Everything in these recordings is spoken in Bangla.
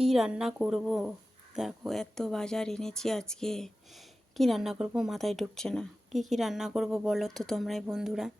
কি রান্না করব? দেখো, এত বাজার এনেছি আজকে। কি রান্না করব মাথায় ঢুকছে না। কি কি রান্না করব বলো তো তোমরাই বন্ধুরা।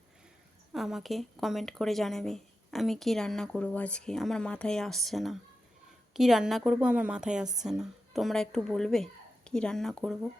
আমাকে কমেন্ট করে জানাবে, আমি কি রান্না করব আজকে? আমার মাথায় আসছে না। কি রান্না করব আমার মাথায় আসছে না। তোমরা একটু বলবে, কি রান্না করব?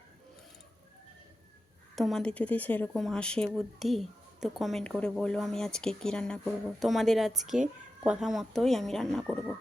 তোমাদের যদি সেরকম আসে বুদ্ধি, তো কমেন্ট করে বলো আমি আজকে কি রান্না করব। তোমাদের আজকে কথা মতোই আমি রান্না করব।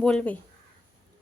বলবে?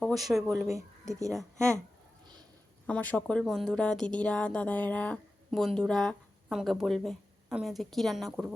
অবশ্যই বলবে দিদিরা হ্যাঁ। আমার সকল বন্ধুরা, দিদিরা, দাদায়েরা, বন্ধুরা আমাকে বলবে আমি আজকে কী রান্না করব।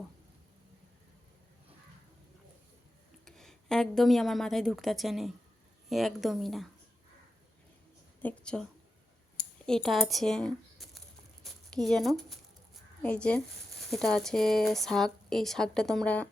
একদমই আমার মাথায় ঢুকতেছে না, একদমই না। দেখছ? এটা আছে কি যেন? এই যে, এটা আছে শাক। এই শাকটা তোমরা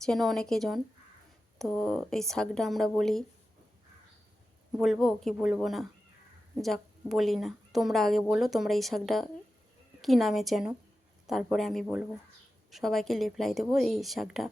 চেনো অনেকে জন। তো এই শাকটা আমরা বলি বলব কি বলব না? যাক, বলি না। তোমরা আগে বলো, তোমরা এই শাকটা কী নামে চেনো? তারপরে আমি বলব। সবাইকে রিপ্লাই দেবো, এই শাকটা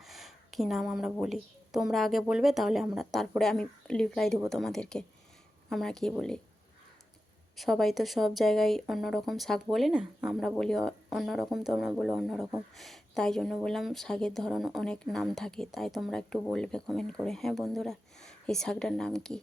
কী নাম আমরা বলি। তোমরা আগে বলবে, তাহলে আমরা তারপরে আমি রিপ্লাই দেবো তোমাদেরকে। আমরা কী বলি? সবাই তো সব জায়গায় অন্য রকম শাক বলে না? আমরা বলি অন্য রকম তোমরা বলো অন্য রকম তাই জন্য বললাম শাকের ধরন অনেক নাম থাকে। তাই তোমরা একটু বলবে কমেন্ট করে। হ্যাঁ বন্ধুরা, এই শাকটার নাম কি?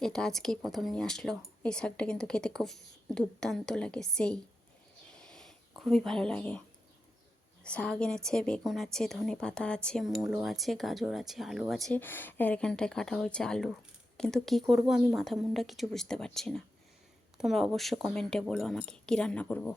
এটা আজকেই প্রথম নিয়ে আসলো। এই শাকটা কিন্তু খেতে খুব দুর্দান্ত লাগে, সেই। খুবই ভালো লাগে। শাক এনেছে, বেগুন আছে, ধনে পাতা আছে, মূলো আছে, গাজর আছে, আলু আছে এর এখানটায় কাটা হয়েছে আলু। কিন্তু কি করব আমি, মাথা মুন্ডা কিছু বুঝতে পারছি না। তোমরা অবশ্য কমেন্টে বলো আমাকে, কি রান্না করব।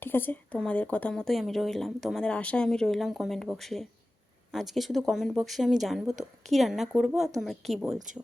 ঠিক আছে? তোমাদের কথা মতোই আমি রইলাম। তোমাদের আশায় আমি রইলাম কমেন্ট বক্সে। আজকে শুধু কমেন্ট বক্সে আমি জানব তো, কী রান্না করব আর তোমরা কী বলছো?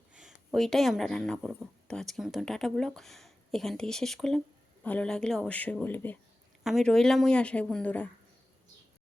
ওইটাই আমরা রান্না করব। তো আজকের মতন টাটা ব্লক এখান থেকে শেষ করলাম। ভালো লাগলে অবশ্যই বলবে। আমি রইলাম ওই আশায়, বন্ধুরা।